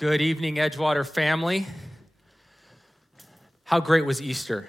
Good evening, Edgewater family. How great was Easter?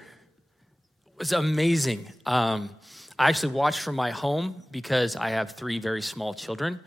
It was amazing. Um, I actually watched from my home because I have three very small children,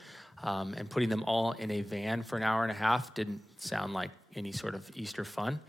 um, and putting them all in a van for an hour and a half didn't sound like any sort of Easter fun.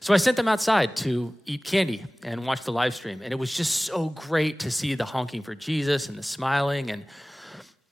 So I sent them outside to eat candy and watch the live stream, and it was just so great to see the honking for Jesus and the smiling, and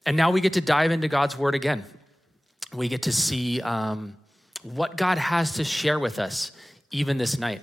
and now we get to dive into God's Word again. We get to see. Um, what God has to share with us even this night.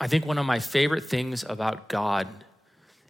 I think one of my favorite things about God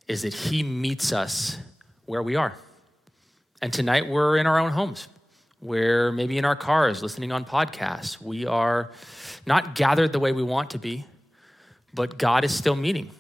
is that He meets us where we are. And tonight we're in our own homes. We're maybe in our cars listening on podcasts. We are not gathered the way we want to be, but God is still meeting.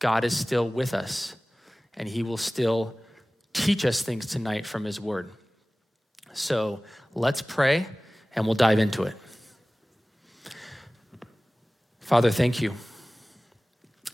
God is still with us, and He will still teach us things tonight from His Word. So let's pray and we'll dive into it. Father, thank you.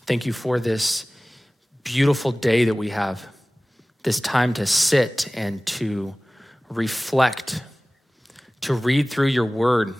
Thank you for this beautiful day that we have, this time to sit and to reflect, to read through your word,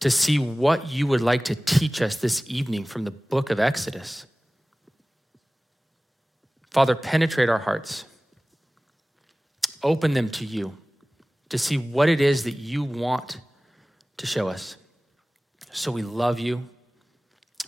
to see what you would like to teach us this evening from the book of Exodus. Father, penetrate our hearts, open them to you to see what it is that you want to show us. So we love you.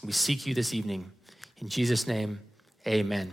We seek you this evening. In Jesus' name, amen.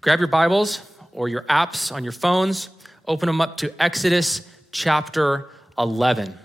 Grab your Bibles or your apps on your phones, open them up to Exodus chapter 11.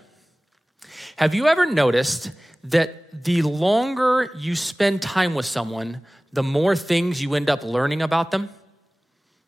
Have you ever noticed that the longer you spend time with someone, the more things you end up learning about them?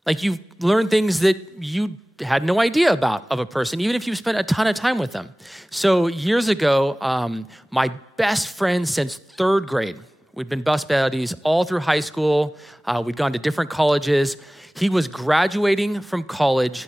Like you learn things that you had no idea about of a person, even if you've spent a ton of time with them. So years ago, um, my best friend since third grade, we'd been bus buddies all through high school. Uh, we'd gone to different colleges. He was graduating from college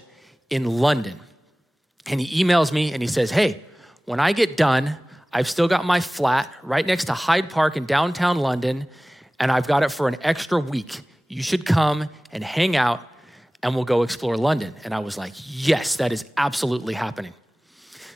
in London. And he emails me and he says, Hey, when I get done, I've still got my flat right next to Hyde Park in downtown London, and I've got it for an extra week. You should come and hang out and we'll go explore London. And I was like, yes, that is absolutely happening.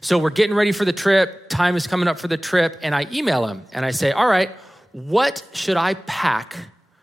So we're getting ready for the trip. Time is coming up for the trip. And I email him and I say, all right, what should I pack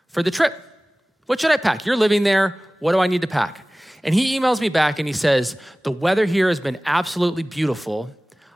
for the trip? What should I pack? You're living there. What do I need to pack? And he emails me back and he says, the weather here has been absolutely beautiful.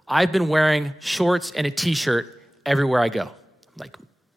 I've been wearing shorts and a t shirt everywhere I go. I'm like,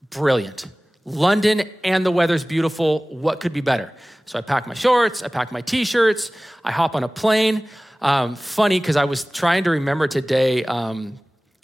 brilliant. London and the weather's beautiful. What could be better? So I pack my shorts, I pack my t shirts, I hop on a plane. Um, funny because I was trying to remember today um,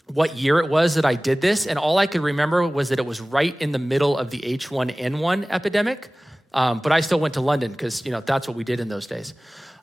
what year it was that I did this, and all I could remember was that it was right in the middle of the H1N1 epidemic. Um, but I still went to London because you know that's what we did in those days.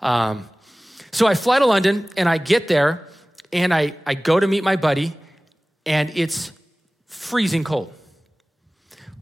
Um, so I fly to London and I get there and I, I go to meet my buddy, and it's freezing cold.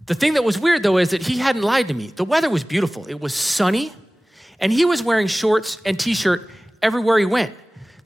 The thing that was weird though is that he hadn't lied to me. The weather was beautiful, it was sunny, and he was wearing shorts and t shirt everywhere he went.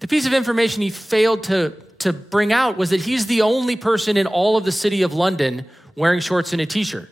The piece of information he failed to, to bring out was that he's the only person in all of the city of London wearing shorts and a t shirt.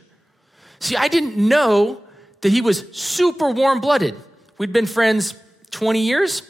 See, I didn't know that he was super warm blooded. We'd been friends 20 years,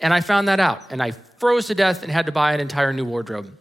and I found that out, and I froze to death and had to buy an entire new wardrobe.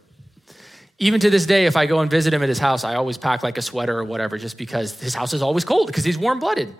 Even to this day, if I go and visit him at his house, I always pack like a sweater or whatever, just because his house is always cold because he's warm blooded.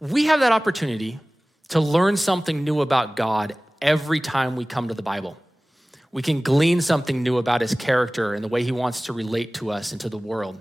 We have that opportunity to learn something new about God every time we come to the Bible. We can glean something new about his character and the way he wants to relate to us and to the world.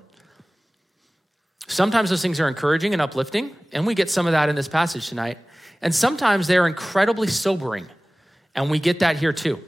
Sometimes those things are encouraging and uplifting, and we get some of that in this passage tonight. And sometimes they're incredibly sobering, and we get that here too.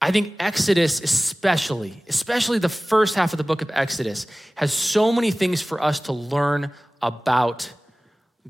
I think Exodus, especially, especially the first half of the book of Exodus, has so many things for us to learn about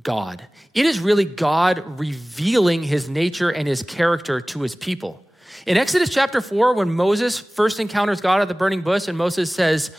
God. It is really God revealing his nature and his character to his people. In Exodus chapter 4, when Moses first encounters God at the burning bush, and Moses says,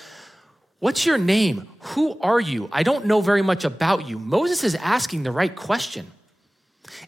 What's your name? Who are you? I don't know very much about you. Moses is asking the right question.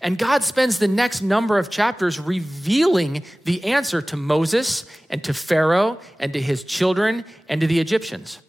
And God spends the next number of chapters revealing the answer to Moses and to Pharaoh and to his children and to the Egyptians.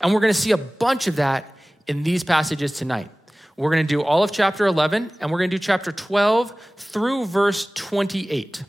And we're going to see a bunch of that in these passages tonight. We're going to do all of chapter 11, and we're going to do chapter 12 through verse 28.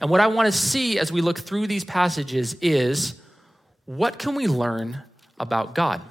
And what I want to see as we look through these passages is what can we learn about God?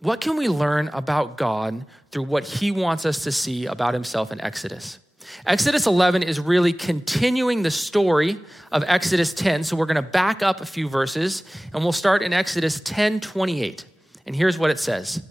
What can we learn about God through what he wants us to see about himself in Exodus? Exodus 11 is really continuing the story of Exodus 10. So we're going to back up a few verses and we'll start in Exodus 10 28. And here's what it says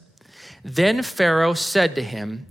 Then Pharaoh said to him,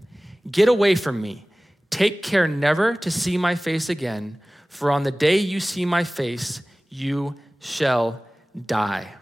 Get away from me. Take care never to see my face again, for on the day you see my face, you shall die.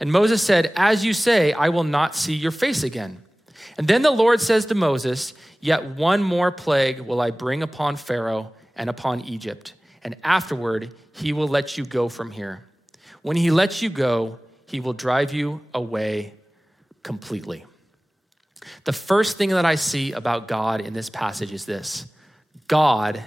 And Moses said, As you say, I will not see your face again. And then the Lord says to Moses, Yet one more plague will I bring upon Pharaoh and upon Egypt, and afterward he will let you go from here. When he lets you go, he will drive you away completely. The first thing that I see about God in this passage is this God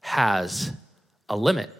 has a limit.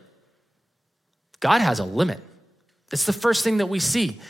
God has a limit. It's the first thing that we see.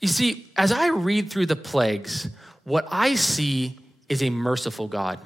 You see, as I read through the plagues, what I see is a merciful God,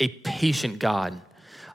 a patient God,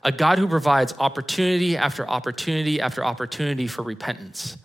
a God who provides opportunity after opportunity after opportunity for repentance.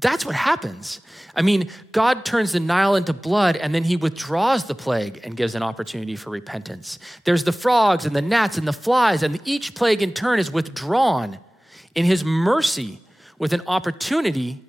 That's what happens. I mean, God turns the Nile into blood and then he withdraws the plague and gives an opportunity for repentance. There's the frogs and the gnats and the flies, and each plague in turn is withdrawn in his mercy with an opportunity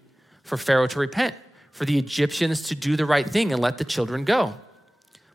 for Pharaoh to repent, for the Egyptians to do the right thing and let the children go.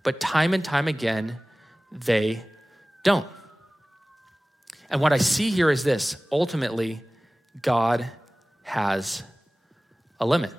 But time and time again, they don't. And what I see here is this ultimately, God has a limit.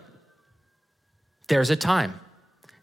There's a time.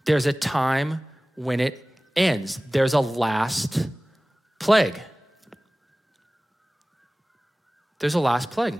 There's a time when it ends. There's a last plague. There's a last plague.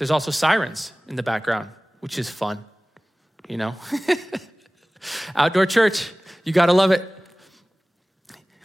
There's also sirens in the background, which is fun, you know? Outdoor church, you gotta love it.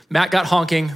Matt got honking,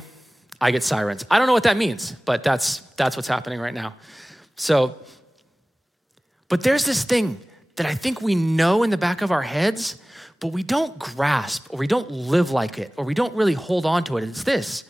I get sirens. I don't know what that means, but that's, that's what's happening right now. So, but there's this thing that I think we know in the back of our heads, but we don't grasp or we don't live like it or we don't really hold on to it. It's this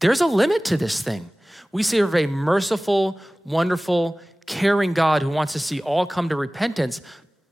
there's a limit to this thing. We serve a merciful, wonderful, caring God who wants to see all come to repentance,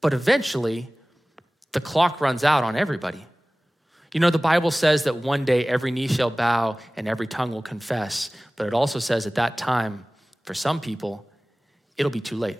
but eventually the clock runs out on everybody. You know, the Bible says that one day every knee shall bow and every tongue will confess, but it also says at that time, for some people, it'll be too late.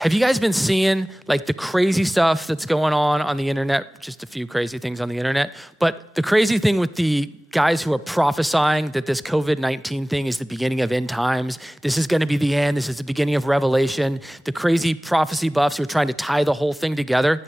Have you guys been seeing like the crazy stuff that's going on on the internet? Just a few crazy things on the internet. But the crazy thing with the guys who are prophesying that this COVID 19 thing is the beginning of end times, this is going to be the end, this is the beginning of Revelation, the crazy prophecy buffs who are trying to tie the whole thing together.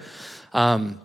Um,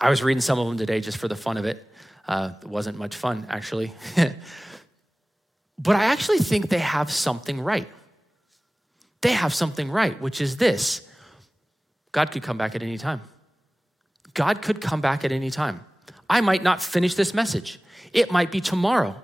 I was reading some of them today just for the fun of it. Uh, it wasn't much fun, actually. but I actually think they have something right they have something right, which is this God could come back at any time. God could come back at any time. I might not finish this message, it might be tomorrow.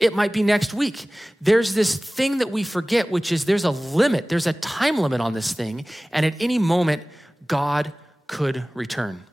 It might be next week. There's this thing that we forget, which is there's a limit, there's a time limit on this thing, and at any moment, God could return.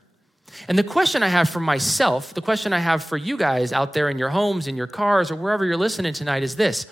And the question I have for myself, the question I have for you guys out there in your homes, in your cars, or wherever you're listening tonight is this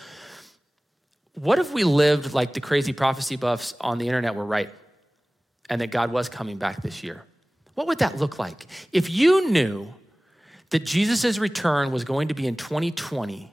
what if we lived like the crazy prophecy buffs on the internet were right and that God was coming back this year? What would that look like? If you knew that Jesus' return was going to be in 2020,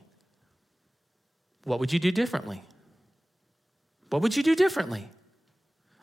what would you do differently? What would you do differently?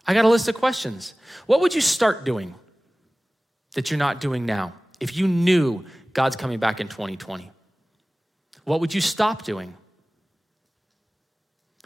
I got a list of questions. What would you start doing that you're not doing now if you knew God's coming back in 2020? What would you stop doing?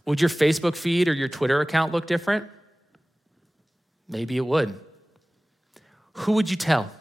Would your Facebook feed or your Twitter account look different? Maybe it would. Who would you tell?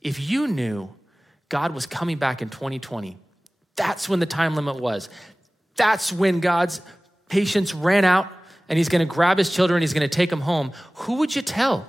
If you knew God was coming back in 2020, that's when the time limit was. That's when God's patience ran out and he's going to grab his children, he's going to take them home. Who would you tell?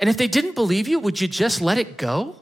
And if they didn't believe you, would you just let it go?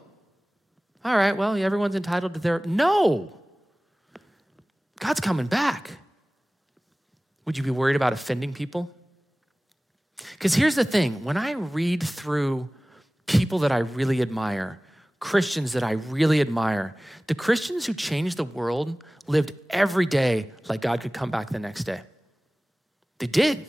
All right, well, everyone's entitled to their. No! God's coming back. Would you be worried about offending people? Because here's the thing when I read through people that I really admire, Christians that I really admire. The Christians who changed the world lived every day like God could come back the next day. They did.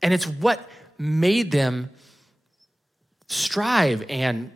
And it's what made them strive and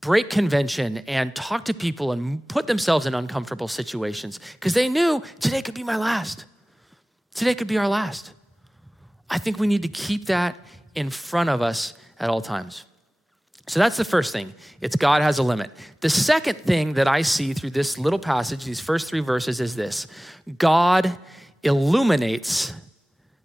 break convention and talk to people and put themselves in uncomfortable situations because they knew today could be my last. Today could be our last. I think we need to keep that in front of us at all times. So that's the first thing. It's God has a limit. The second thing that I see through this little passage, these first three verses, is this God illuminates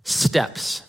steps.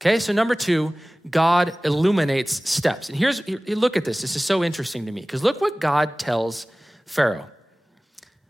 Okay, so number two, God illuminates steps. And here's, look at this. This is so interesting to me because look what God tells Pharaoh.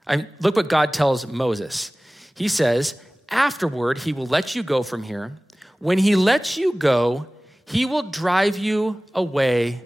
I, look what God tells Moses. He says, Afterward, he will let you go from here. When he lets you go, he will drive you away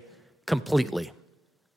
completely.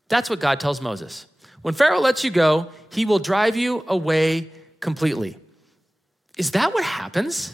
That's what God tells Moses. When Pharaoh lets you go, he will drive you away completely. Is that what happens?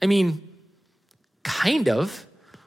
I mean, kind of.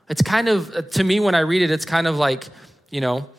It's kind of, uh, to me, when I read it, it's kind of like, you know,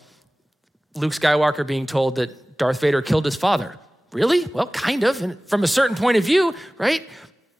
Luke Skywalker being told that Darth Vader killed his father. Really? Well, kind of, and from a certain point of view, right?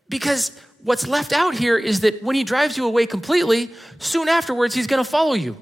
Because what's left out here is that when he drives you away completely, soon afterwards, he's going to follow you.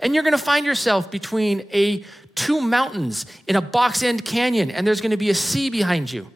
And you're going to find yourself between a two mountains in a box end canyon, and there's going to be a sea behind you.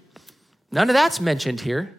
None of that's mentioned here.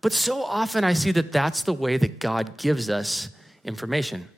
But so often I see that that's the way that God gives us information.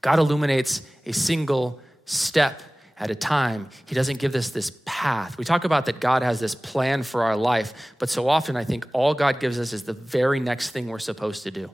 God illuminates a single step at a time. He doesn't give us this path. We talk about that God has this plan for our life, but so often I think all God gives us is the very next thing we're supposed to do.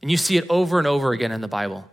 And you see it over and over again in the Bible.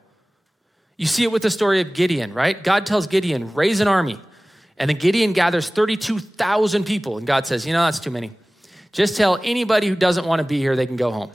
You see it with the story of Gideon, right? God tells Gideon, raise an army. And then Gideon gathers 32,000 people. And God says, you know, that's too many. Just tell anybody who doesn't want to be here they can go home,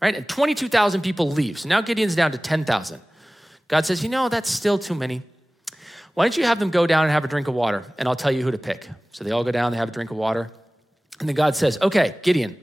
right? And 22,000 people leave. So now Gideon's down to 10,000. God says, you know, that's still too many. Why don't you have them go down and have a drink of water, and I'll tell you who to pick. So they all go down, they have a drink of water. And then God says, okay, Gideon,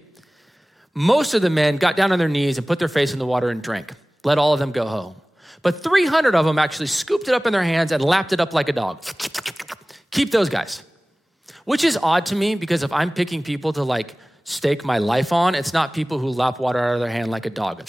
most of the men got down on their knees and put their face in the water and drank. Let all of them go home. But 300 of them actually scooped it up in their hands and lapped it up like a dog. Keep those guys. Which is odd to me because if I'm picking people to like stake my life on, it's not people who lap water out of their hand like a dog.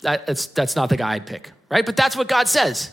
That, that's, that's not the guy I'd pick, right? But that's what God says.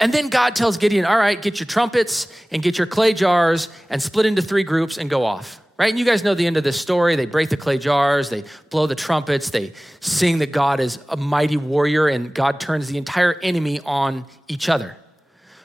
And then God tells Gideon, all right, get your trumpets and get your clay jars and split into three groups and go off right? And you guys know the end of this story. They break the clay jars, they blow the trumpets, they sing that God is a mighty warrior, and God turns the entire enemy on each other.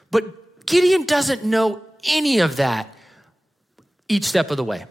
But Gideon doesn't know any of that each step of the way.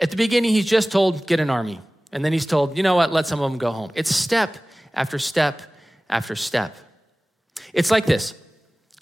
At the beginning, he's just told, get an army. And then he's told, you know what, let some of them go home. It's step after step after step. It's like this.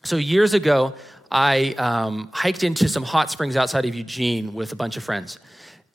So, years ago, I um, hiked into some hot springs outside of Eugene with a bunch of friends.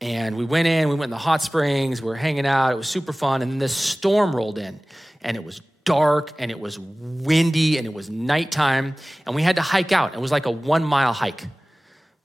And we went in, we went in the hot springs, we were hanging out, it was super fun. And then this storm rolled in, and it was dark, and it was windy, and it was nighttime, and we had to hike out. It was like a one mile hike,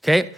okay?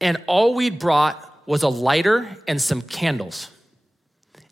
And all we'd brought was a lighter and some candles.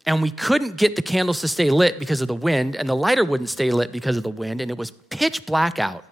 And we couldn't get the candles to stay lit because of the wind, and the lighter wouldn't stay lit because of the wind, and it was pitch black out.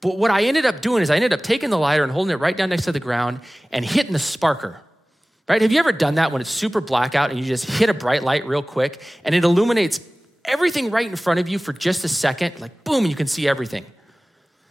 But what I ended up doing is I ended up taking the lighter and holding it right down next to the ground and hitting the sparker. Right? Have you ever done that when it's super blackout and you just hit a bright light real quick and it illuminates everything right in front of you for just a second? Like, boom, you can see everything.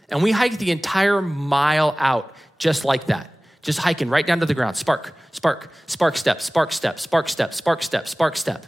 And we hiked the entire mile out just like that. Just hiking right down to the ground. Spark, spark, spark step, spark step, spark step, spark step, spark step.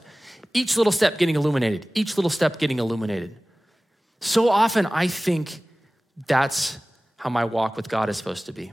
Each little step getting illuminated, each little step getting illuminated. So often I think that's how my walk with God is supposed to be.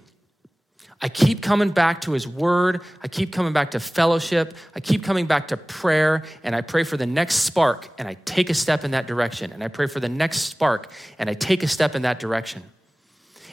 I keep coming back to His Word. I keep coming back to fellowship. I keep coming back to prayer. And I pray for the next spark and I take a step in that direction. And I pray for the next spark and I take a step in that direction.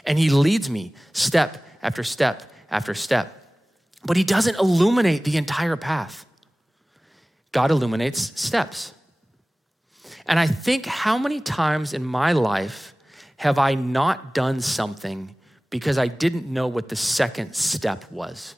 And He leads me step after step after step. But He doesn't illuminate the entire path, God illuminates steps. And I think how many times in my life have I not done something because I didn't know what the second step was?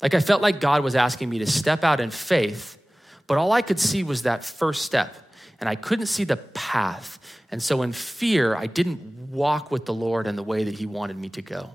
Like I felt like God was asking me to step out in faith, but all I could see was that first step. and I couldn't see the path. And so, in fear, I didn't walk with the Lord in the way that He wanted me to go.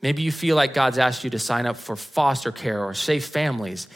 Maybe you feel like God's asked you to sign up for foster care or safe families,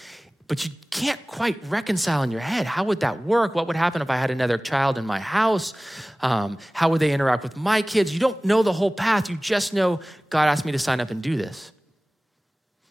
but you can't quite reconcile in your head how would that work? What would happen if I had another child in my house? Um, how would they interact with my kids? You don't know the whole path. You just know God asked me to sign up and do this.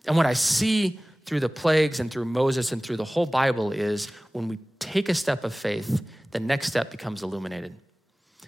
And what I see through the plagues and through Moses and through the whole Bible is when we take a step of faith, the next step becomes illuminated.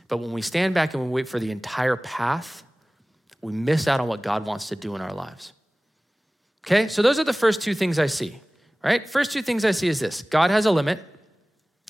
But when we stand back and we wait for the entire path, we miss out on what God wants to do in our lives. Okay, so those are the first two things I see, right? First two things I see is this God has a limit.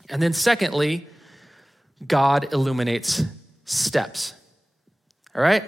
And then, secondly, God illuminates steps. All right?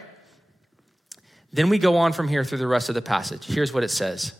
Then we go on from here through the rest of the passage. Here's what it says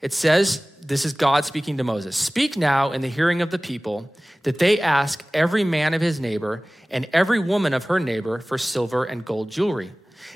it says, This is God speaking to Moses Speak now in the hearing of the people that they ask every man of his neighbor and every woman of her neighbor for silver and gold jewelry.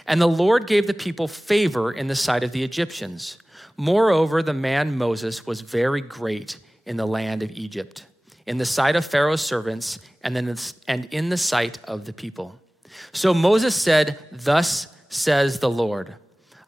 And the Lord gave the people favor in the sight of the Egyptians. Moreover, the man Moses was very great in the land of Egypt, in the sight of Pharaoh's servants, and, and in the sight of the people. So Moses said, Thus says the Lord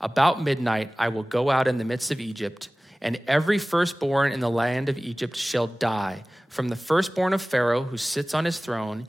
About midnight I will go out in the midst of Egypt and every firstborn in the land of Egypt shall die, from the firstborn of Pharaoh who sits on his throne,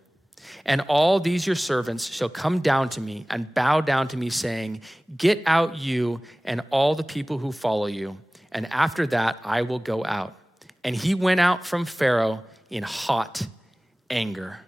And all these your servants shall come down to me and bow down to me, saying, Get out, you and all the people who follow you. And after that, I will go out. And he went out from Pharaoh in hot anger.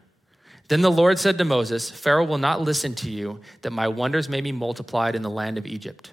Then the Lord said to Moses, Pharaoh will not listen to you, that my wonders may be multiplied in the land of Egypt.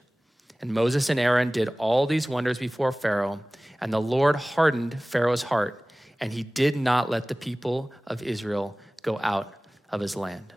And Moses and Aaron did all these wonders before Pharaoh, and the Lord hardened Pharaoh's heart and he did not let the people of Israel go out of his land.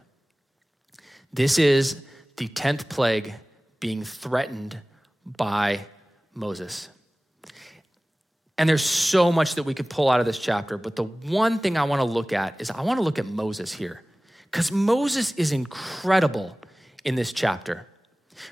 This is the 10th plague being threatened by Moses. And there's so much that we could pull out of this chapter, but the one thing I want to look at is I want to look at Moses here. Because Moses is incredible in this chapter.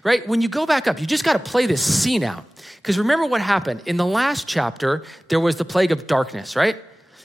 Right? When you go back up, you just got to play this scene out. Because remember what happened. In the last chapter, there was the plague of darkness, right?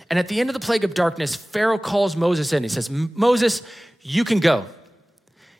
And at the end of the plague of darkness, Pharaoh calls Moses in. He says, Moses, you can go.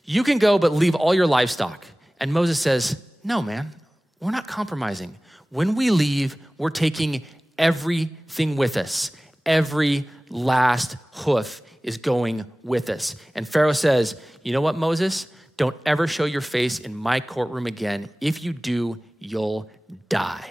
You can go, but leave all your livestock. And Moses says, No, man, we're not compromising. When we leave, we're taking everything with us. Every last hoof is going with us. And Pharaoh says, You know what, Moses? Don't ever show your face in my courtroom again. If you do, you'll die.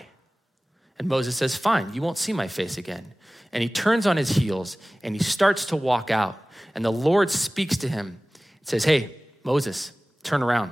And Moses says, Fine, you won't see my face again and he turns on his heels and he starts to walk out. And the Lord speaks to him and says, Hey, Moses, turn around.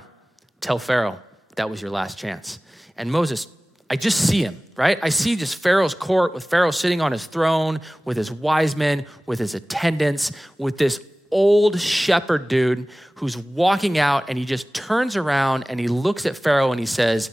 Tell Pharaoh that was your last chance. And Moses, I just see him, right? I see just Pharaoh's court with Pharaoh sitting on his throne, with his wise men, with his attendants, with this old shepherd dude who's walking out and he just turns around and he looks at Pharaoh and he says,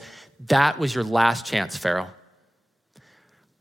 That was your last chance, Pharaoh.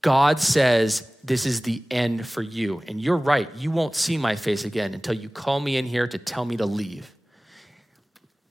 God says, This is the end for you. And you're right, you won't see my face again until you call me in here to tell me to leave.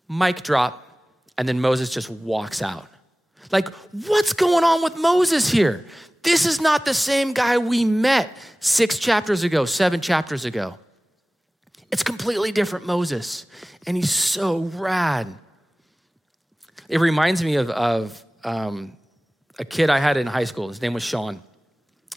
Mic drop, and then Moses just walks out. Like, what's going on with Moses here? This is not the same guy we met six chapters ago, seven chapters ago. It's completely different Moses, and he's so rad. It reminds me of, of um, a kid I had in high school. His name was Sean.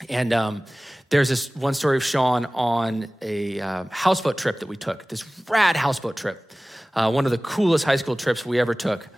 And um, there's this one story of Sean on a uh, houseboat trip that we took, this rad houseboat trip, uh, one of the coolest high school trips we ever took.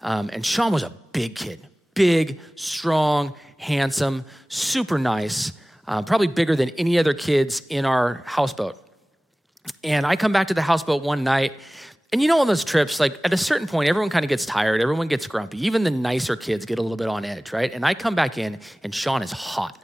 Um, and Sean was a big kid, big, strong, handsome, super nice, uh, probably bigger than any other kids in our houseboat. And I come back to the houseboat one night, and you know, on those trips, like at a certain point, everyone kind of gets tired, everyone gets grumpy. Even the nicer kids get a little bit on edge, right? And I come back in, and Sean is hot.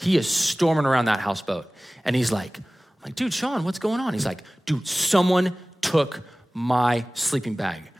He is storming around that houseboat. And he's like, I'm like, dude, Sean, what's going on? He's like, dude, someone took my sleeping bag.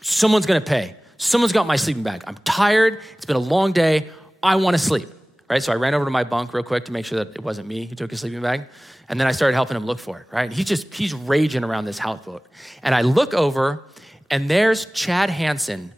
Someone's gonna pay. Someone's got my sleeping bag. I'm tired. It's been a long day. I wanna sleep. Right? So I ran over to my bunk real quick to make sure that it wasn't me who took his sleeping bag. And then I started helping him look for it, right? He's just, he's raging around this houseboat. And I look over, and there's Chad Hansen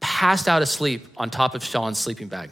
passed out asleep on top of Sean's sleeping bag.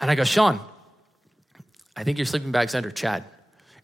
And I go, Sean, I think your sleeping bag's under Chad.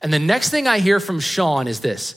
And the next thing I hear from Sean is this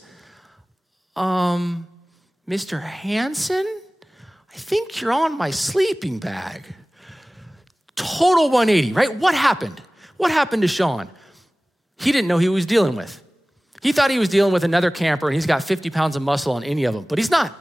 Um, Mr. Hansen, I think you're on my sleeping bag. Total 180, right? What happened? What happened to Sean? He didn't know he was dealing with. He thought he was dealing with another camper and he's got 50 pounds of muscle on any of them, but he's not.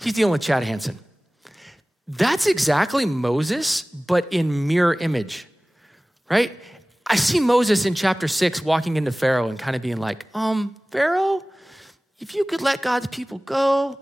He's dealing with Chad Hansen. That's exactly Moses, but in mirror image, right? I see Moses in chapter six walking into Pharaoh and kind of being like, um, Pharaoh, if you could let God's people go,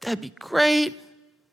that'd be great.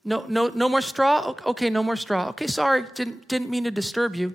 No, no, no more straw? Okay, no more straw. Okay, sorry, didn't, didn't mean to disturb you.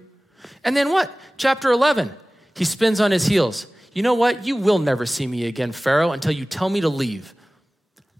And then what? Chapter 11, he spins on his heels. You know what? You will never see me again, Pharaoh, until you tell me to leave.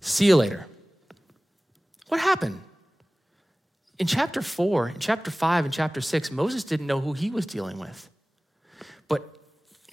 See you later. What happened? In chapter 4, in chapter 5, and chapter 6, Moses didn't know who he was dealing with.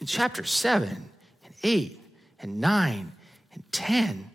In chapter 7, and 8, and 9, and 10,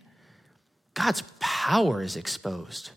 God's power is exposed.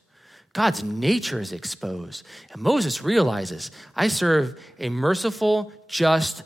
God's nature is exposed. And Moses realizes I serve a merciful, just,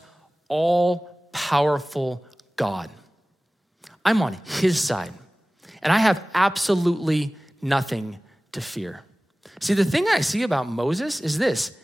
all powerful God. I'm on his side, and I have absolutely nothing to fear. See, the thing I see about Moses is this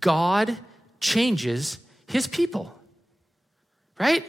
God changes his people, right?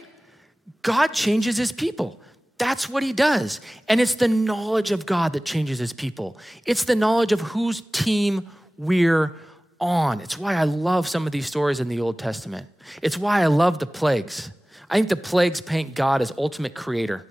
God changes his people. That's what he does. And it's the knowledge of God that changes his people. It's the knowledge of whose team we're on. It's why I love some of these stories in the Old Testament. It's why I love the plagues. I think the plagues paint God as ultimate creator.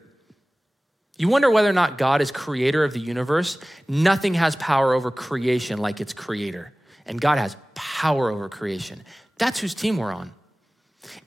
You wonder whether or not God is creator of the universe. Nothing has power over creation like its creator. And God has power over creation. That's whose team we're on.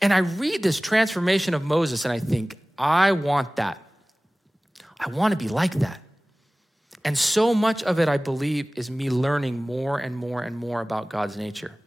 And I read this transformation of Moses and I think, I want that. I want to be like that. And so much of it, I believe, is me learning more and more and more about God's nature.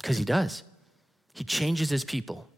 Because He does. He changes His people.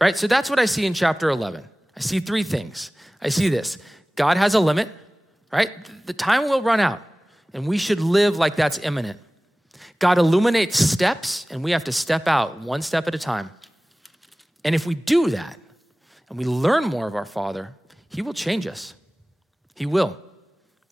Right? So that's what I see in chapter 11. I see three things. I see this God has a limit, right? The time will run out, and we should live like that's imminent. God illuminates steps, and we have to step out one step at a time. And if we do that, and we learn more of our Father, He will change us. He will.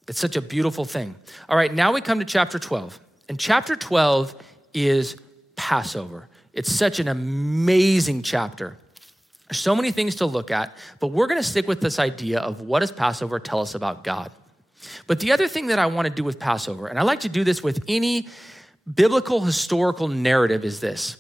It's such a beautiful thing. All right, now we come to chapter 12. And chapter 12 is Passover. It's such an amazing chapter. There's so many things to look at, but we're going to stick with this idea of what does Passover tell us about God? But the other thing that I want to do with Passover, and I like to do this with any biblical historical narrative, is this.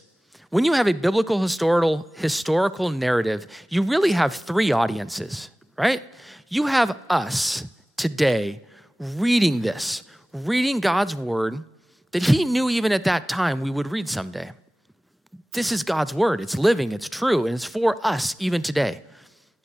When you have a biblical historical, historical narrative, you really have three audiences, right? You have us today reading this, reading God's word that He knew even at that time we would read someday. This is God's word. It's living, it's true, and it's for us even today.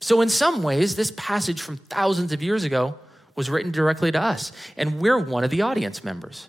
So, in some ways, this passage from thousands of years ago was written directly to us, and we're one of the audience members,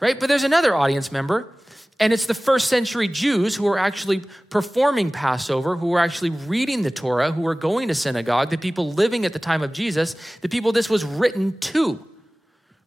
right? But there's another audience member and it's the first century Jews who are actually performing Passover, who are actually reading the Torah, who are going to synagogue, the people living at the time of Jesus, the people this was written to.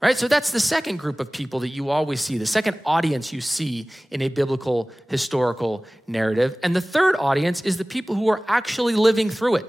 Right? So that's the second group of people that you always see, the second audience you see in a biblical historical narrative. And the third audience is the people who are actually living through it.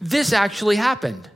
This actually happened.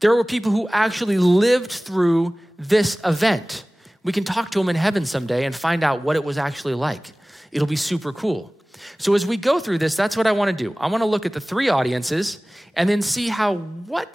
There were people who actually lived through this event. We can talk to him in heaven someday and find out what it was actually like. It'll be super cool. So as we go through this, that's what I want to do. I want to look at the three audiences and then see how what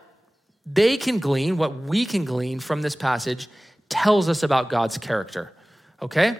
they can glean, what we can glean from this passage tells us about God's character. Okay?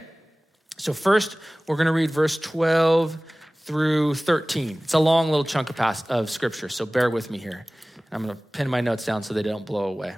So first, we're going to read verse 12 through 13. It's a long little chunk of, of scripture, so bear with me here. I'm going to pin my notes down so they don't blow away.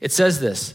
It says this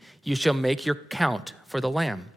you shall make your count for the lamb.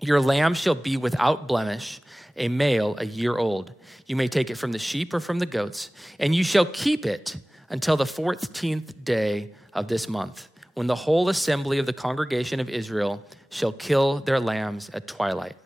Your lamb shall be without blemish, a male a year old. You may take it from the sheep or from the goats, and you shall keep it until the fourteenth day of this month, when the whole assembly of the congregation of Israel shall kill their lambs at twilight.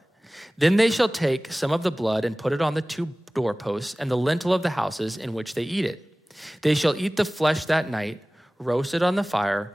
Then they shall take some of the blood and put it on the two doorposts and the lintel of the houses in which they eat it. They shall eat the flesh that night, roasted on the fire,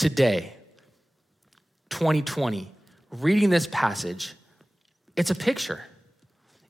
today, 2020, reading this passage, it's a picture.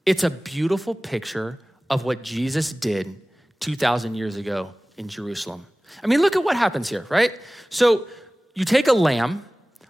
It's a beautiful picture of what Jesus did 2,000 years ago in Jerusalem. I mean, look at what happens here, right? So you take a lamb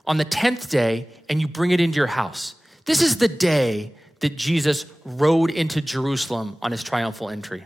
on the 10th day and you bring it into your house. This is the day that Jesus rode into Jerusalem on his triumphal entry.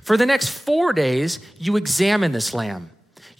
For the next four days, you examine this lamb.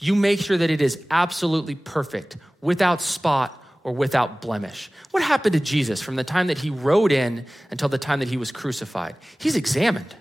You make sure that it is absolutely perfect, without spot or without blemish. What happened to Jesus from the time that he rode in until the time that he was crucified? He's examined.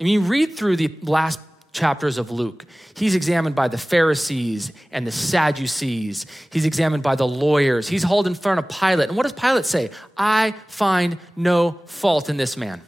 I mean, read through the last chapters of Luke. He's examined by the Pharisees and the Sadducees. He's examined by the lawyers. He's hauled in front of Pilate. And what does Pilate say? I find no fault in this man.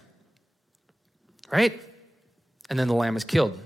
Right? And then the lamb is killed.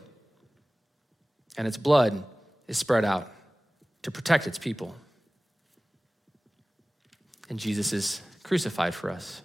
And its blood is spread out to protect its people. And Jesus is crucified for us.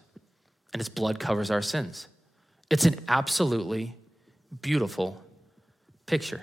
And its blood covers our sins. It's an absolutely beautiful picture.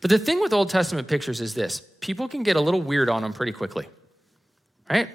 But the thing with Old Testament pictures is this people can get a little weird on them pretty quickly, right?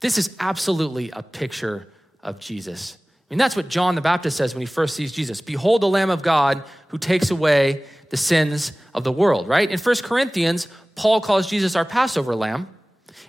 This is absolutely a picture of Jesus. I mean, that's what John the Baptist says when he first sees Jesus Behold, the Lamb of God who takes away the sins of the world, right? In 1 Corinthians, Paul calls Jesus our Passover lamb.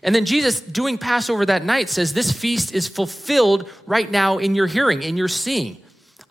And then Jesus, doing Passover that night, says, This feast is fulfilled right now in your hearing, in your seeing.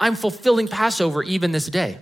I'm fulfilling Passover even this day.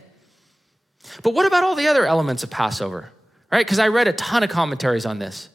But what about all the other elements of Passover? Right? Because I read a ton of commentaries on this.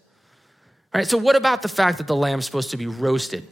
Right? So what about the fact that the lamb's supposed to be roasted?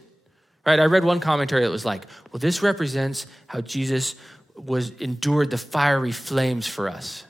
Right? I read one commentary that was like, well, this represents how Jesus was endured the fiery flames for us.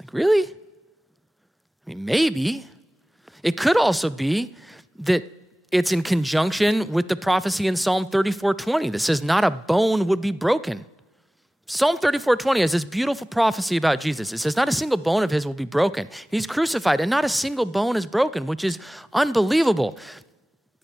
Like, really? I mean, maybe. It could also be that it's in conjunction with the prophecy in Psalm 34:20 that says, Not a bone would be broken. Psalm 34 20 has this beautiful prophecy about Jesus. It says, Not a single bone of his will be broken. He's crucified, and not a single bone is broken, which is unbelievable.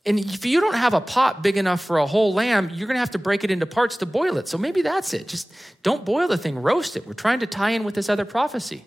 And if you don't have a pot big enough for a whole lamb, you're going to have to break it into parts to boil it. So maybe that's it. Just don't boil the thing, roast it. We're trying to tie in with this other prophecy.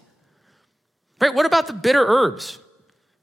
Right? What about the bitter herbs?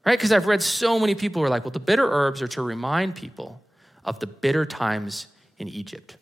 Right? Because I've read so many people who are like, well, the bitter herbs are to remind people of the bitter times in Egypt.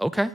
Okay.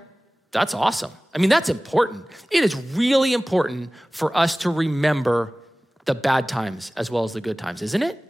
That's awesome. I mean, that's important. It is really important for us to remember the bad times as well as the good times, isn't it?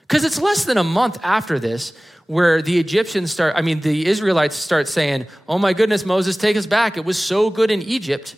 Because it's less than a month after this where the Egyptians start, I mean, the Israelites start saying, Oh my goodness, Moses, take us back. It was so good in Egypt.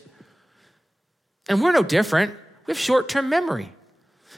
And we're no different. We have short term memory.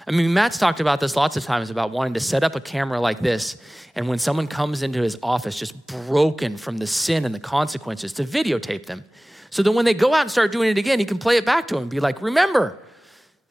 I mean, Matt's talked about this lots of times about wanting to set up a camera like this and when someone comes into his office just broken from the sin and the consequences to videotape them. So that when they go out and start doing it again, he can play it back to him and be like, remember,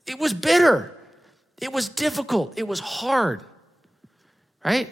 it was bitter. It was difficult, it was hard, right?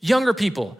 Younger people,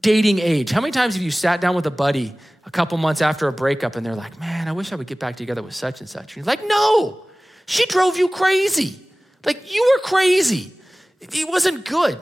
dating age. How many times have you sat down with a buddy a couple months after a breakup and they're like, man, I wish I would get back together with such and such? And you're like, no, she drove you crazy. Like, you were crazy. It wasn't good.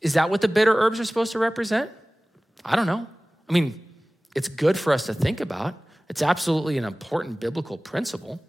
Is that what the bitter herbs are supposed to represent? I don't know. I mean, it's good for us to think about. It's absolutely an important biblical principle.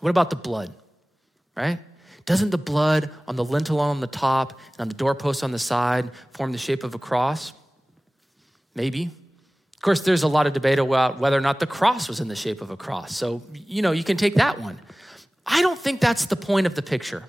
What about the blood, right? Doesn't the blood on the lintel on the top and on the doorpost on the side form the shape of a cross? Maybe. Of course, there's a lot of debate about whether or not the cross was in the shape of a cross. So, you know, you can take that one. I don't think that's the point of the picture.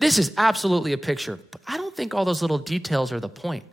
This is absolutely a picture, but I don't think all those little details are the point.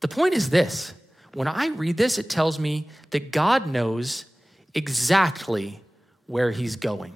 The point is this when I read this, it tells me that God knows exactly where He's going.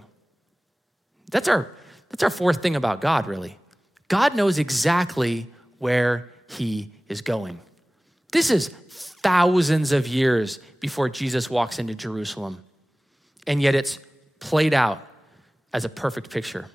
That's our, that's our fourth thing about God, really. God knows exactly where He is going. This is thousands of years before Jesus walks into Jerusalem, and yet it's played out as a perfect picture.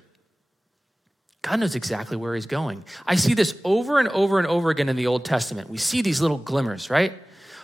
God knows exactly where he's going. I see this over and over and over again in the Old Testament. We see these little glimmers, right?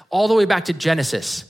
All the way back to Genesis,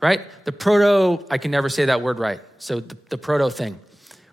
right? The proto, I can never say that word right. So the, the proto thing.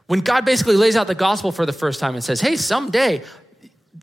When God basically lays out the gospel for the first time and says, hey, someday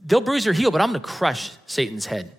they'll bruise your heel, but I'm going to crush Satan's head.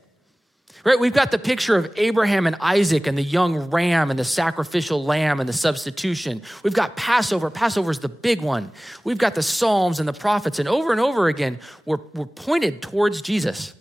Right? We've got the picture of Abraham and Isaac and the young ram and the sacrificial lamb and the substitution. We've got Passover. Passover is the big one. We've got the Psalms and the prophets. And over and over again, we're, we're pointed towards Jesus.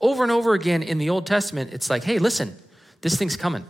Over and over again in the Old Testament, it's like, hey, listen, this thing's coming.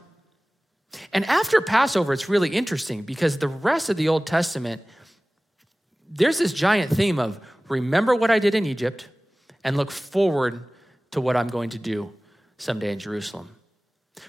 And after Passover, it's really interesting because the rest of the Old Testament, there's this giant theme of remember what I did in Egypt and look forward to what I'm going to do someday in Jerusalem.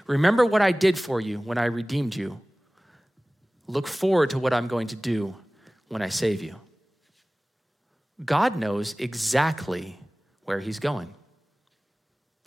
Remember what I did for you when I redeemed you. Look forward to what I'm going to do when I save you. God knows exactly where he's going.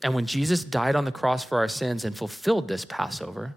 And when Jesus died on the cross for our sins and fulfilled this Passover,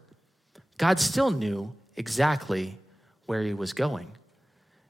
God still knew exactly where he was going.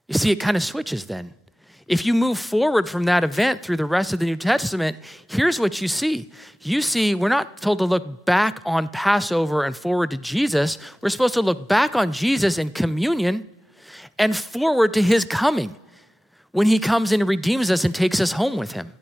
You see, it kind of switches then. If you move forward from that event through the rest of the New Testament, here's what you see. You see, we're not told to look back on Passover and forward to Jesus. We're supposed to look back on Jesus in communion and forward to his coming when he comes and redeems us and takes us home with him.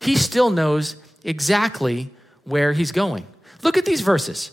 He still knows exactly where he's going. Look at these verses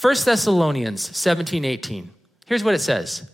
1 Thessalonians 17 18. Here's what it says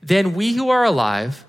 Then we who are alive,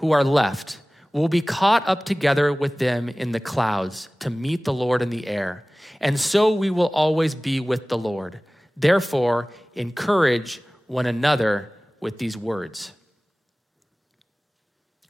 who are left will be caught up together with them in the clouds to meet the Lord in the air. And so we will always be with the Lord. Therefore, encourage one another with these words.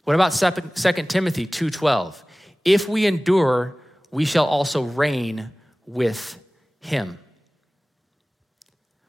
What about 2 Timothy 2:12? If we endure, we shall also reign with him.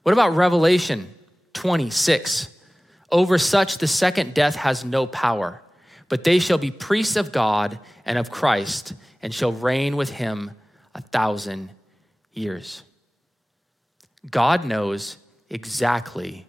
What about Revelation 26? Over such the second death has no power but they shall be priests of God and of Christ, and shall reign with him a thousand years. God knows exactly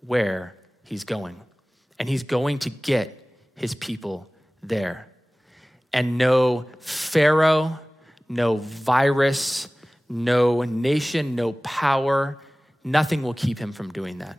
where he's going, and he's going to get his people there. And no Pharaoh, no virus, no nation, no power, nothing will keep him from doing that.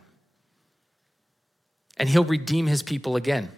And he'll redeem his people again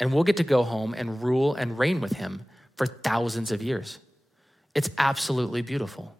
and we'll get to go home and rule and reign with him for thousands of years. It's absolutely beautiful.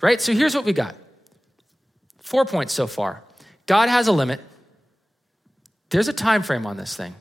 Right? So here's what we got. Four points so far. God has a limit. There's a time frame on this thing.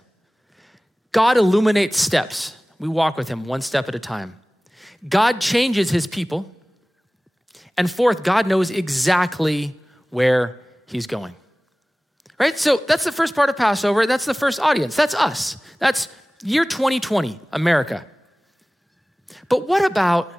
God illuminates steps. We walk with him one step at a time. God changes his people. And fourth, God knows exactly where he's going. Right? So that's the first part of Passover. That's the first audience. That's us. That's year 2020, America. But what about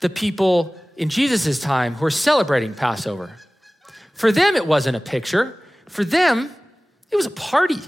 the people in Jesus' time who are celebrating Passover? For them, it wasn't a picture. For them, it was a party.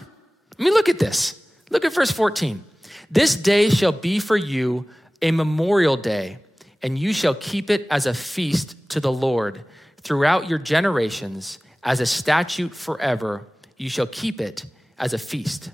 I mean, look at this. Look at verse 14. This day shall be for you a memorial day, and you shall keep it as a feast to the Lord throughout your generations as a statute forever. You shall keep it as a feast.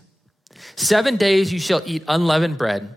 Seven days you shall eat unleavened bread.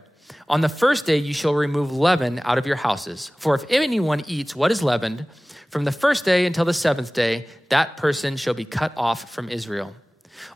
On the first day you shall remove leaven out of your houses. For if anyone eats what is leavened, from the first day until the seventh day, that person shall be cut off from Israel.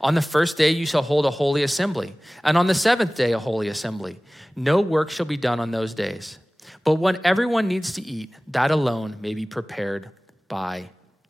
On the first day you shall hold a holy assembly, and on the seventh day a holy assembly. No work shall be done on those days. But what everyone needs to eat, that alone may be prepared by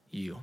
you.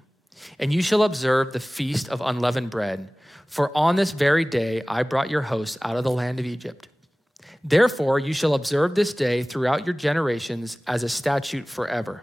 And you shall observe the feast of unleavened bread, for on this very day I brought your hosts out of the land of Egypt. Therefore, you shall observe this day throughout your generations as a statute forever.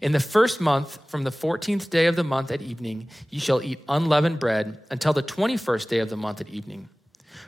In the first month, from the 14th day of the month at evening, you shall eat unleavened bread until the 21st day of the month at evening.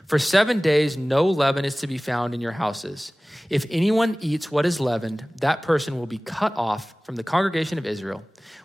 For seven days, no leaven is to be found in your houses. If anyone eats what is leavened, that person will be cut off from the congregation of Israel,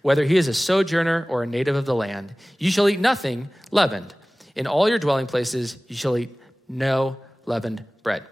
whether he is a sojourner or a native of the land. You shall eat nothing leavened. In all your dwelling places, you shall eat no leavened bread.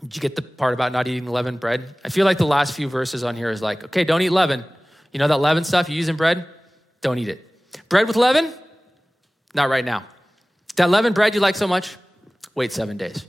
Did you get the part about not eating leavened bread? I feel like the last few verses on here is like, okay, don't eat leaven. You know that leaven stuff you use in bread? Don't eat it. Bread with leaven? Not right now. That leavened bread you like so much? Wait seven days.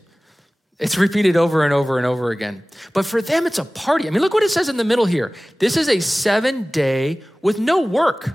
It's repeated over and over and over again. But for them, it's a party. I mean, look what it says in the middle here. This is a seven day with no work.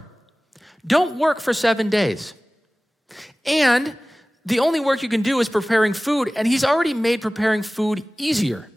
Don't work for seven days. And the only work you can do is preparing food, and he's already made preparing food easier,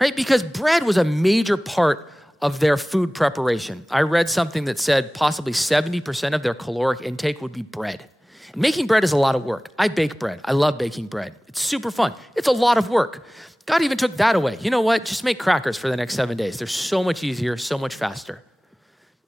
right? Because bread was a major part of their food preparation. I read something that said possibly 70% of their caloric intake would be bread. Making bread is a lot of work. I bake bread. I love baking bread. It's super fun. It's a lot of work. God even took that away. You know what? Just make crackers for the next seven days. They're so much easier, so much faster.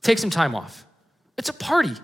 Take some time off. It's a party.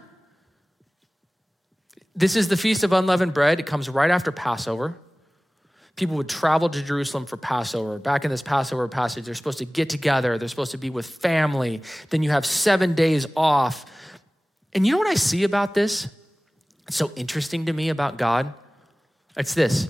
This is the Feast of Unleavened Bread. It comes right after Passover. People would travel to Jerusalem for Passover. Back in this Passover passage, they're supposed to get together, they're supposed to be with family. Then you have seven days off. And you know what I see about this? So interesting to me about God. It's this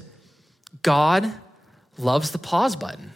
God loves the pause button.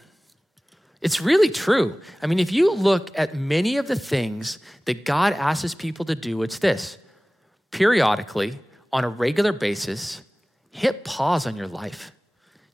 It's really true. I mean, if you look at many of the things that God asks people to do, it's this periodically, on a regular basis, hit pause on your life.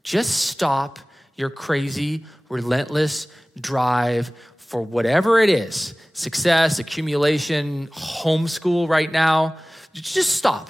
Just stop your crazy, relentless drive for whatever it is success, accumulation, homeschool right now. Just stop.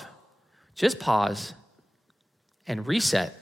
Just pause and reset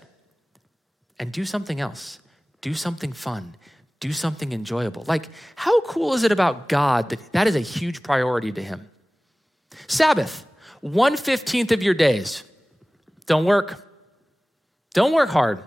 and do something else. Do something fun. Do something enjoyable. Like, how cool is it about God that that is a huge priority to Him? Sabbath. One fifteenth of your days. Don't work. Don't work hard.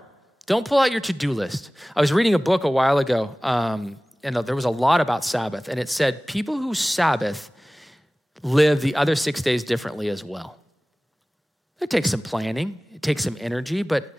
Don't pull out your to do list. I was reading a book a while ago, um, and there was a lot about Sabbath, and it said people who Sabbath live the other six days differently as well. It takes some planning, it takes some energy, but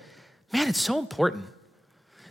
man, it's so important.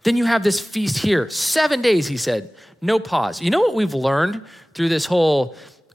Then you have this feast here, seven days, he said, no pause. You know what we've learned through this whole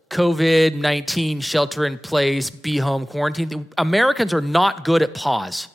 COVID 19 shelter in place, be home, quarantine. Americans are not good at pause.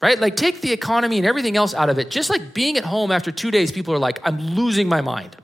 Right? Like, take the economy and everything else out of it. Just like being at home after two days, people are like, I'm losing my mind.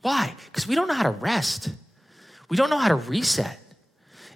Why? Because we don't know how to rest, we don't know how to reset.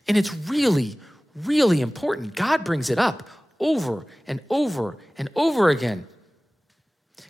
And it's really, really important. God brings it up over and over and over again.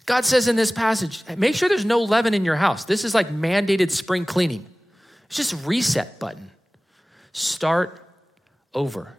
God says in this passage, make sure there's no leaven in your house. This is like mandated spring cleaning. It's just reset button. Start over.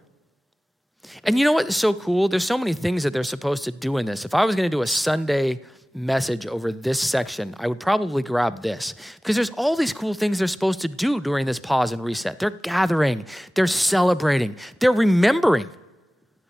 And you know what's so cool? There's so many things that they're supposed to do in this. If I was going to do a Sunday message over this section, I would probably grab this because there's all these cool things they're supposed to do during this pause and reset. They're gathering, they're celebrating, they're remembering,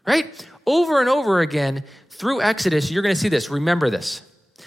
right? Over and over again through Exodus, you're going to see this. Remember this.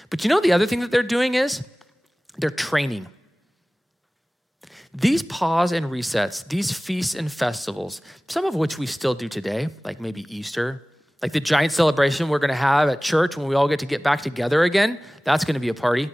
But you know the other thing that they're doing is they're training. These pause and resets, these feasts and festivals, some of which we still do today, like maybe Easter, like the giant celebration we're going to have at church when we all get to get back together again, that's going to be a party.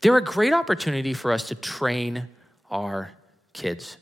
They're a great opportunity for us to train our kids.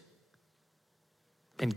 And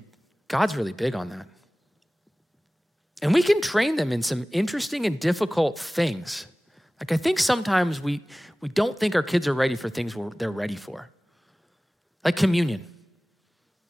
God's really big on that. And we can train them in some interesting and difficult things. Like, I think sometimes we, we don't think our kids are ready for things they're ready for, like communion.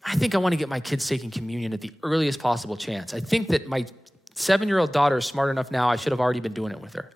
I think I want to get my kids taking communion at the earliest possible chance. I think that my seven year old daughter is smart enough now, I should have already been doing it with her.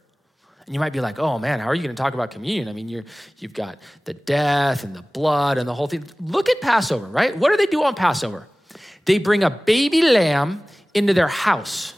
And you might be like, oh man, how are you going to talk about communion? I mean, you're, you've got the death and the blood and the whole thing. Look at Passover, right? What do they do on Passover? They bring a baby lamb into their house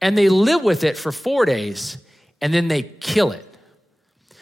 and they live with it for four days and then they kill it.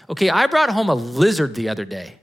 Okay, I brought home a lizard the other day,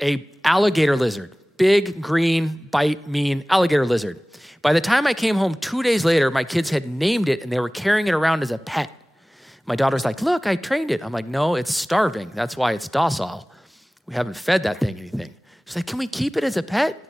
a alligator lizard, big, green, bite, mean alligator lizard. By the time I came home two days later, my kids had named it and they were carrying it around as a pet. My daughter's like, Look, I trained it. I'm like, No, it's starving. That's why it's docile. We haven't fed that thing anything. She's like, Can we keep it as a pet?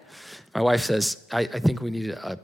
My wife says, I, I think we need a,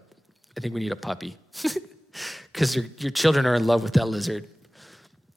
I think we need a puppy because your, your children are in love with that lizard.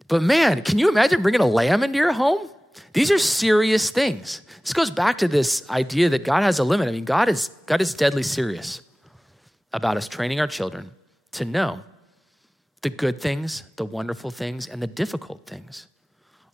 But man, can you imagine bringing a lamb into your home? These are serious things. This goes back to this idea that God has a limit. I mean, God is, God is deadly serious about us training our children to know the good things, the wonderful things, and the difficult things.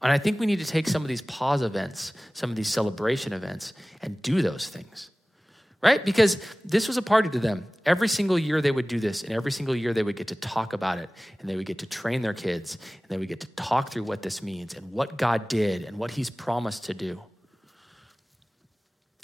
And I think we need to take some of these pause events, some of these celebration events, and do those things right? Because this was a party to them. Every single year they would do this, and every single year they would get to talk about it, and they would get to train their kids, and they would get to talk through what this means and what God did and what He's promised to do.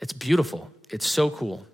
It's beautiful. It's so cool.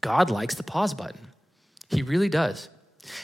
God likes the pause button. He really does.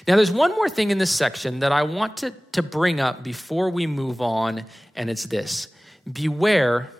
Now, there's one more thing in this section that I want to, to bring up before we move on, and it's this beware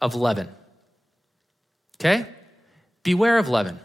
of leaven. Okay? beware of leaven.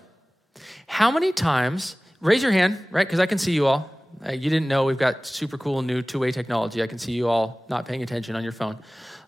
How many times, raise your hand, right? Because I can see you all. Uh, you didn't know we've got super cool new two way technology. I can see you all not paying attention on your phone.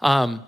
Um,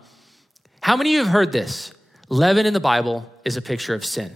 how many of you have heard this? Leaven in the Bible is a picture of sin.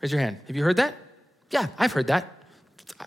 Raise your hand. Have you heard that? Yeah, I've heard that.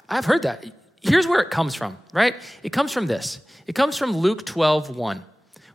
I've heard that. Here's where it comes from, right? It comes from this. It comes from Luke 12, 1,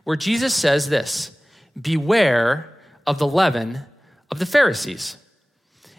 where Jesus says this Beware of the leaven of the Pharisees.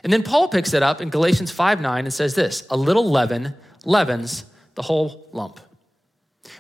And then Paul picks it up in Galatians 5 9 and says this a little leaven leavens the whole lump.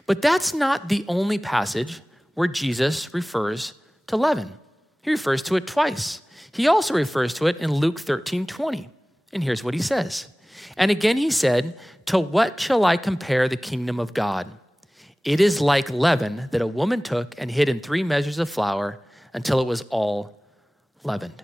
But that's not the only passage where Jesus refers to leaven. He refers to it twice. He also refers to it in Luke 13 20. And here's what he says. And again he said, To what shall I compare the kingdom of God? It is like leaven that a woman took and hid in three measures of flour until it was all leavened.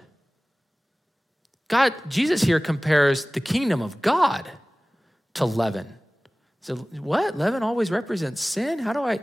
God, Jesus here compares the kingdom of God to leaven. So what? Leaven always represents sin? How do I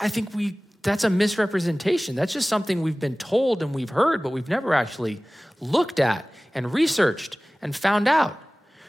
I think we that's a misrepresentation. That's just something we've been told and we've heard, but we've never actually looked at and researched and found out.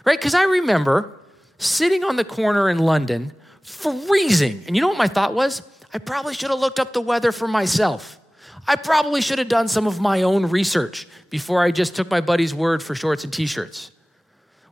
Right? Because I remember sitting on the corner in London, freezing. And you know what my thought was? I probably should have looked up the weather for myself. I probably should have done some of my own research before I just took my buddy's word for shorts and t shirts.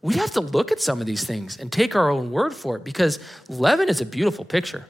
We have to look at some of these things and take our own word for it because leaven is a beautiful picture,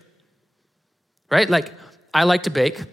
right? Like, I like to bake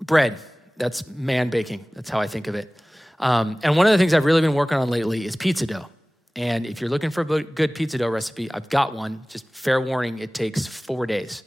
bread. That's man baking. That's how I think of it. Um, and one of the things I've really been working on lately is pizza dough. And if you're looking for a good pizza dough recipe, I've got one. Just fair warning, it takes four days.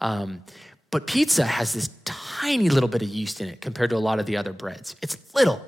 Um, but pizza has this tiny little bit of yeast in it compared to a lot of the other breads. It's little.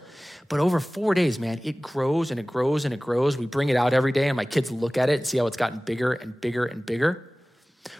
But over four days, man, it grows and it grows and it grows. We bring it out every day, and my kids look at it and see how it's gotten bigger and bigger and bigger.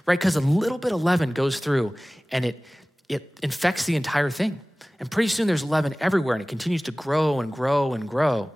Right? Because a little bit of leaven goes through and it, it infects the entire thing. And pretty soon there's leaven everywhere and it continues to grow and grow and grow.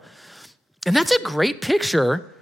And that's a great picture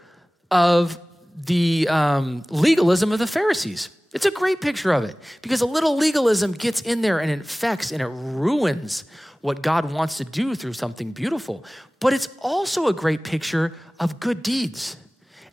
of the um, legalism of the Pharisees. It's a great picture of it because a little legalism gets in there and infects and it ruins what God wants to do through something beautiful. But it's also a great picture of good deeds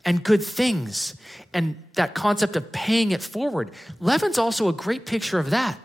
and good things and that concept of paying it forward. Leaven's also a great picture of that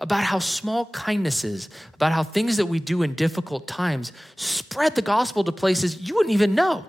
about how small kindnesses, about how things that we do in difficult times spread the gospel to places you wouldn't even know.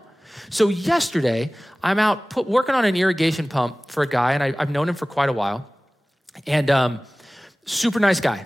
So yesterday, I'm out put, working on an irrigation pump for a guy, and I, have known him for quite a while, and um, super nice guy,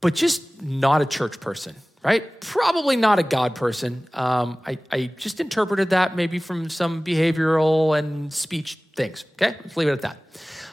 but just not a church person, right? Probably not a God person. Um, I, I just interpreted that maybe from some behavioral and speech things. Okay, let's leave it at that.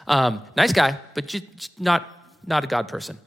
Um, nice guy, but just not not a God person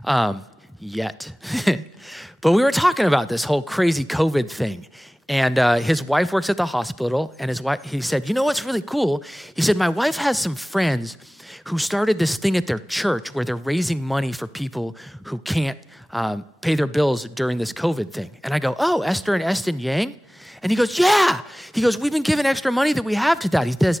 um, yet. but we were talking about this whole crazy COVID thing, And uh, his wife works at the hospital, and his wife, he said, You know what's really cool? He said, My wife has some friends who started this thing at their church where they're raising money for people who can't um, pay their bills during this COVID thing. And I go, Oh, Esther and Eston Yang? And he goes, Yeah. He goes, We've been given extra money that we have to that. He says,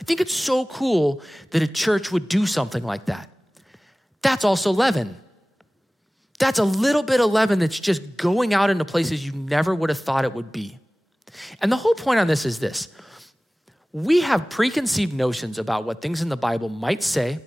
I think it's so cool that a church would do something like that. That's also leaven. That's a little bit of leaven that's just going out into places you never would have thought it would be. And the whole point on this is this we have preconceived notions about what things in the Bible might say,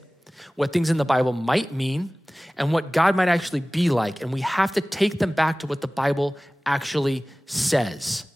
what things in the Bible might mean, and what God might actually be like. And we have to take them back to what the Bible actually says,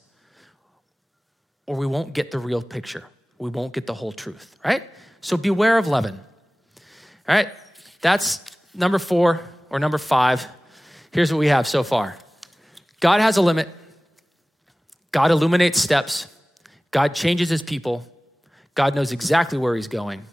or we won't get the real picture. We won't get the whole truth, right? So beware of leaven. All right, that's number four or number five. Here's what we have so far God has a limit. God illuminates steps. God changes his people. God knows exactly where he's going.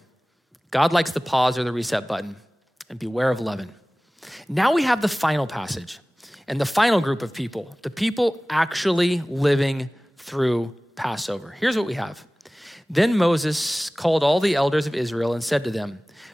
God likes the pause or the reset button. And beware of leaven. Now we have the final passage and the final group of people, the people actually living through Passover. Here's what we have. Then Moses called all the elders of Israel and said to them,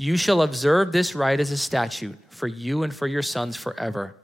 You shall observe this rite as a statute for you and for your sons forever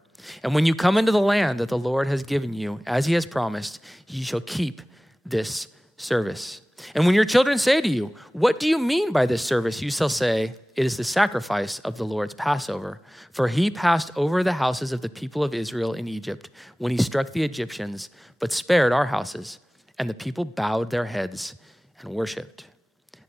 and when you come into the land that the Lord has given you, as he has promised, you shall keep this service. And when your children say to you, What do you mean by this service? you shall say, It is the sacrifice of the Lord's Passover. For he passed over the houses of the people of Israel in Egypt when he struck the Egyptians, but spared our houses. And the people bowed their heads and worshiped.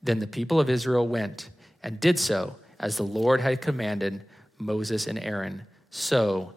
Then the people of Israel went and did so as the Lord had commanded Moses and Aaron. So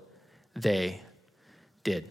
they did.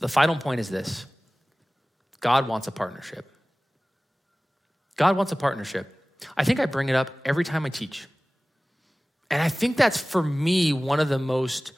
The final point is this God wants a partnership. God wants a partnership. I think I bring it up every time I teach. And I think that's for me one of the most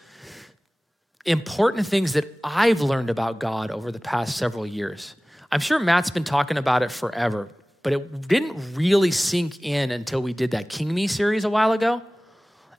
important things that I've learned about God over the past several years. I'm sure Matt's been talking about it forever, but it didn't really sink in until we did that King Me series a while ago.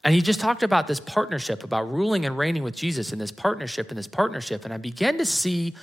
And he just talked about this partnership, about ruling and reigning with Jesus in this partnership and this partnership. And I began to see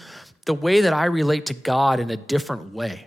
the way that I relate to God in a different way.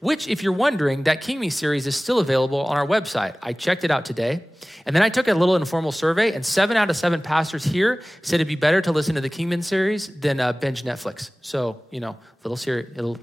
Which, if you're wondering, that King Me series is still available on our website. I checked it out today. And then I took a little informal survey, and seven out of seven pastors here said it'd be better to listen to the King Me series than uh, binge Netflix. So, you know, little series, it'll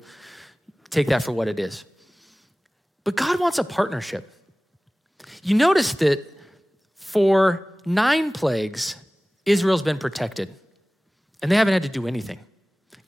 take that for what it is. But God wants a partnership. You notice that for nine plagues, Israel's been protected, and they haven't had to do anything.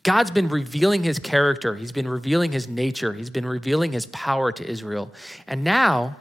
God's been revealing his character, he's been revealing his nature, he's been revealing his power to Israel. And now,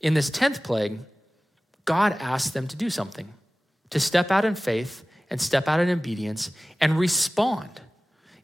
in this 10th plague, God asks them to do something, to step out in faith and step out in obedience and respond.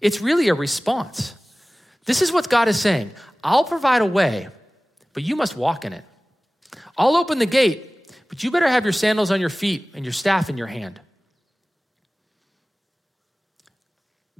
It's really a response. This is what God is saying I'll provide a way, but you must walk in it. I'll open the gate, but you better have your sandals on your feet and your staff in your hand.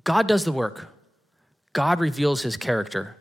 God does the work, God reveals his character,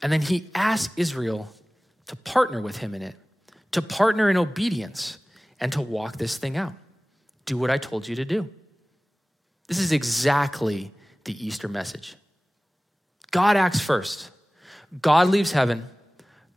and then he asks Israel to partner with him in it, to partner in obedience, and to walk this thing out. Do what I told you to do. This is exactly the Easter message. God acts first. God leaves heaven.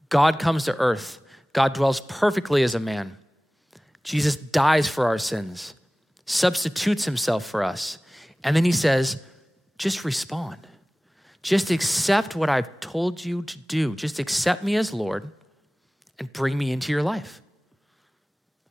God comes to earth. God dwells perfectly as a man. Jesus dies for our sins, substitutes himself for us. And then he says, just respond. Just accept what I've told you to do. Just accept me as Lord and bring me into your life.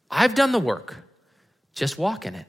I've done the work. Just walk in it.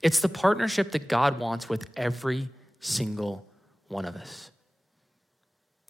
It's the partnership that God wants with every single one of us.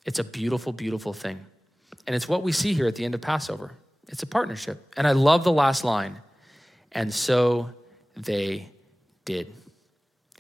It's a beautiful, beautiful thing. And it's what we see here at the end of Passover. It's a partnership. And I love the last line. And so they did.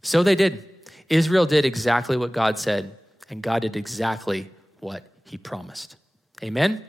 So they did. Israel did exactly what God said, and God did exactly what he promised. Amen?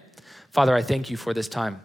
Father, I thank you for this time,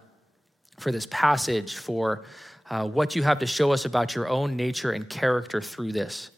for this passage, for uh, what you have to show us about your own nature and character through this.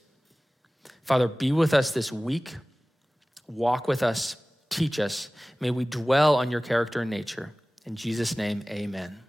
Father, be with us this week. Walk with us, teach us. May we dwell on your character and nature. In Jesus' name, amen.